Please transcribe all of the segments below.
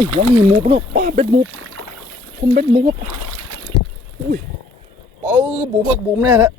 อ้โหมีมูปนะป้าเบ็ดมูผมเบ็ดมูครับอุ้ยเออบุ๋มบุ๋มแน่ละ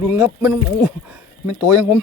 ลุงครับมันโอ้มันตัวยังผม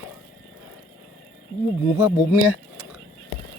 อู้หมูครับบุ๋มเนี่ย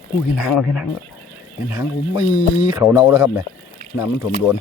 กูเห็นหางแล้วเห็นหางแล้วเห็นหางผมไม่เขาเน่าแล้วครับเนี่ยน้ำมันถมโดน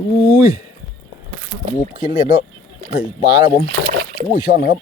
อุ้ยบุบคิดเลียดแล้วถึงปลาแล้วผมอุ้ยช่อนครับ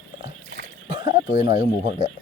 ตัวหน่อยก็หมูพักอะ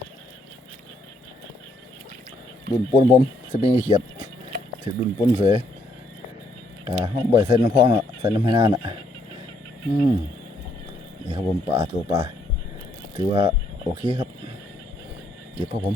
ดุนปนผมจะเป็นเขียดถึงดุนปนเสยอ่าห้องบ่อยใส่น้ำพองอะใส่น้ำให้หน้าน่ะอืมนี่ครับผมปลาตัวปลาถือว่าโอเคครับเก็บพอผม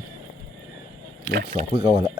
เลี้ยงสองเพื่อเก่าละ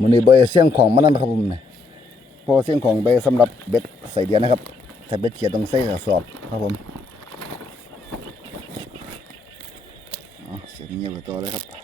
มันนี่ใบเสียงของมันนั่นครับผมเนี่ยพอเสียงของใบสำหรับเบ็ดใส่เดียนะครับใส่เบ็ดเขียดต้องใส่กระสอบครับผมอ๋อเสียงเงียบไปตัวเลยครับ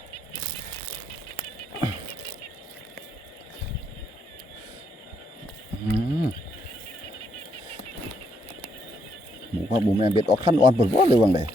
หมูครับหมูแม่เบ็ดออกขั้นอ่อนปวดว่าเลยวังเลย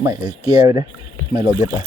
ไม่ไอ้แก่ไปเด้ไม่เราเบ็ดอะ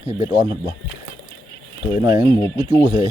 ให้เบ็ดอ่อนหมดบ่ตัวหน่อยยังหมูกู้จู้เสย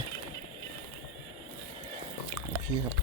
โอเคครับ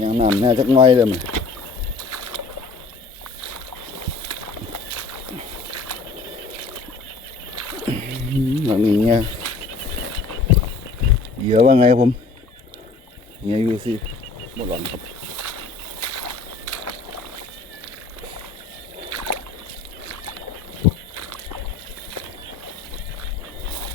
ยังน้ำแน่จักหน้อยเลยมั้ย หลังนี้เนี่ยเหยื่อว่าไงผมเนี่ยอยู่สิหมดหลอนครับ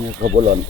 เนี่ยก็บหลอน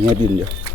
เนี่ยดินเดียว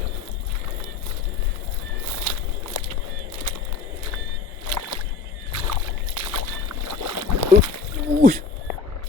อุ้ย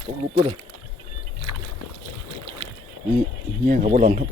ตกลุกก็เลยนี่เงี้ยกับบอลลอนครับ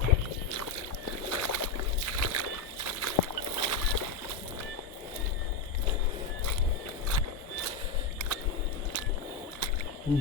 อืม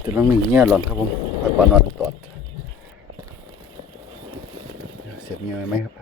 แต่ลังนี้เงี้ยหลอนครับผมไปปานนอนตอดเสียบเงี้ยไหมครับ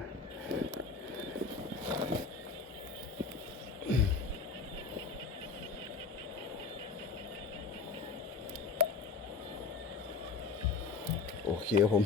โอเคครับผม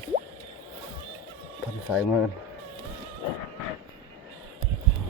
ทำสายมากัน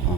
อ๋อ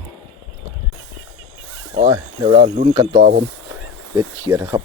โอ้ยเดี๋ยวเราลุ้นกันต่อผมเป็ดเขียดนะครับ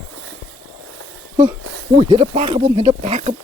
อุ้ยเห็นแล้วปลาครับผมเห็นแล้วปลาครับ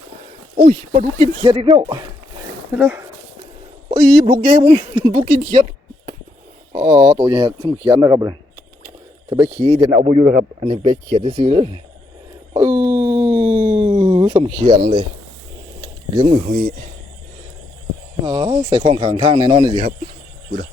อุ้ยปลาดุกกินเขียดอีกแล้วเห็นแล้วโอ้ยปลาดุกใหญ่ผมปลาดุกกินเขียดอ๋อตัวใหญ่สมเขียนนะครับเลยจะไปขี่เดี๋ยวเอาไปอยู่นะครับ อันนี้เป็ดเขียดซื้อเลยเออสมเขียนเลย เลี้ยงหุยอ๋อใส่ข้องขางทางแน่นอนเลยดิครับดูดิ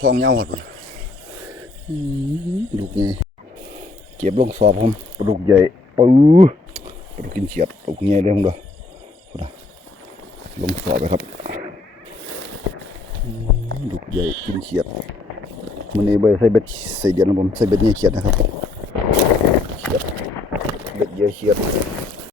ข้องเงาหดมันอื้อหือลูกใหญ่เก็บลงสอบผมปลาดุกใหญ่ปื้อปลาดุกกินเฉียดปลาดุกใหญ่เลยผมดูดูดิลงสอบไปครับอื้อลูกใหญ่กินเฉียดมันนี่ใบใส่เบ็ดใส่เดียนนะผมใส่เบ็ดใหญ่เฉียดนะครับเฉียดเบ็ดใหญ่เฉียด